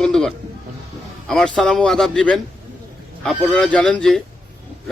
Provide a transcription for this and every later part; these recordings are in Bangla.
বন্ধুগণ, আমার সালাম ও আদাব দিবেন। আপনারা জানেন যে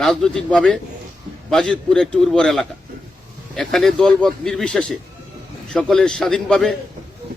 রাজনৈতিকভাবে বাজিতপুর একটি উর্বর এলাকা। এখানে দলবত নির্বিশেষে সকলে স্বাধীনভাবে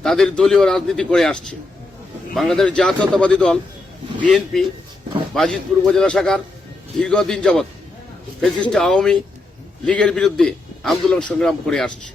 তাদের দলীয় রাজনীতি করে আসছে। বাংলাদেশ জাতীয়তাবাদী দল, বিএনপি, বাজিতপুর উপজেলা শাখার দীর্ঘদিন যাবৎ ফেসিস্ট আওয়ামী লীগের বিরুদ্ধে আন্দোলন সংগ্রাম করে আসছে।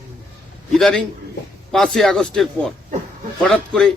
ইদানিং পাঁচই আগস্টের পর হঠাৎ করে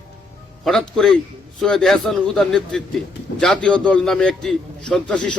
হঠাৎ করেই সৈয়দ এহসান হুদার নেতৃত্বে জাতীয় দল নামে একটি সন্ত্রাসী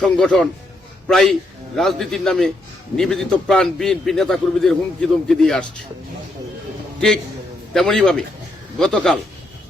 সংগঠন প্রায় রাজনীতির নামে নিবেদিত প্রাণ বিএনপি নেতাকর্মীদের হুমকি ধমকি দিয়ে আসছে। ঠিক তেমনইভাবে গতকাল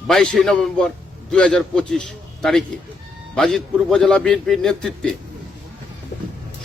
বাইশে নভেম্বর দুই হাজার পঁচিশ তারিখে বাজিতপুর উপজেলা বিএনপির নেতৃত্বে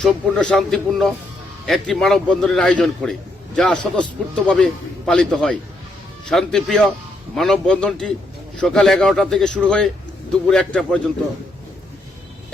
সম্পূর্ণ শান্তিপূর্ণ একটি মানববন্ধনের আয়োজন করে যা স্বতঃস্ফূর্তভাবে পালিত হয়। শান্তিপ্রিয় মানববন্ধনটি সকাল এগারোটা থেকে শুরু হয়ে দুপুর একটা পর্যন্ত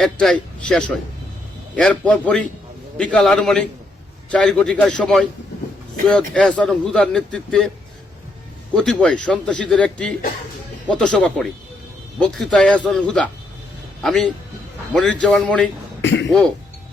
একটাই শেষ হয়। এর পরপরই বিকাল আনুমানিক চার ঘটিকার সময় সৈয়দ এহসান হুদার নেতৃত্বে কতিপয় সন্ত্রাসীদের একটি পথসভা করে। বক্তৃতা এহসান হুদা, আমি মনিরুজ্জামান মনির ও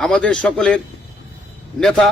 আমাদের সকলের নেতা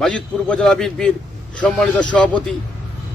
বাজিতপুর উপজেলা বিএনপির সম্মানিত সভাপতি,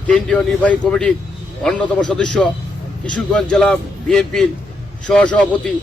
কেন্দ্রীয় নির্বাহী কমিটির অন্যতম সদস্য কিশোরগঞ্জ জেলা বিএনপির সহসভাপতি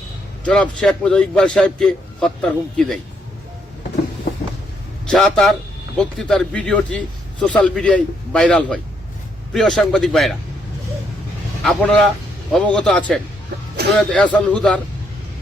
জনাব শেখ মুজিব ইকবাল সাহেবকে হত্যার হুমকি দেয়। যা তার বক্তৃতার ভিডিওটি সোশ্যাল মিডিয়ায় ভাইরাল হয়। প্রিয় সাংবাদিক ভাইরা আপনারা অবগত আছেন, সৈয়দ এহসান হুদার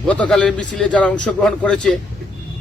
গতকালের মিছিলে যারা অংশগ্রহণ করেছে,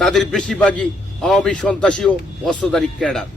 তাদের বেশিরভাগই আওয়ামী সন্ত্রাসী ও অস্ত্রধারী ক্যাডার।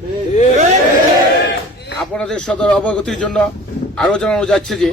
আপনাদের সদর অবগতির জন্য আরও জানানো যাচ্ছে যে,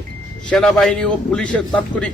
সেনাবাহিনী ও পুলিশের তাৎক্ষণিক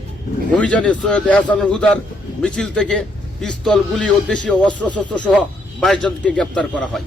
অভিযানে সৈয়দ এহসান হুদার মিছিল থেকে পিস্তল, গুলি ও দেশীয় অস্ত্রশস্ত্র সহ বাইশ জনকে গ্রেপ্তার করা হয়।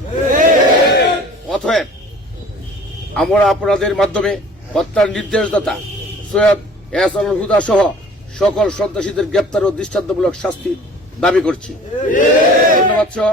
অতএব, আমরা আপনাদের মাধ্যমে হত্যার নির্দেশদাতা সৈয়দ এহসান হুদা সহ সকল সন্ত্রাসীদের গ্রেপ্তার ও দৃষ্টান্তমূলক শাস্তি দাবি করছি। ধন্যবাদ সহ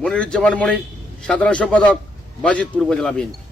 মনিরুজ্জামান মনির, সাধারণ সম্পাদক বাজিতপুর উপজেলা বিএনপি।